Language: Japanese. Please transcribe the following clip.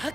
は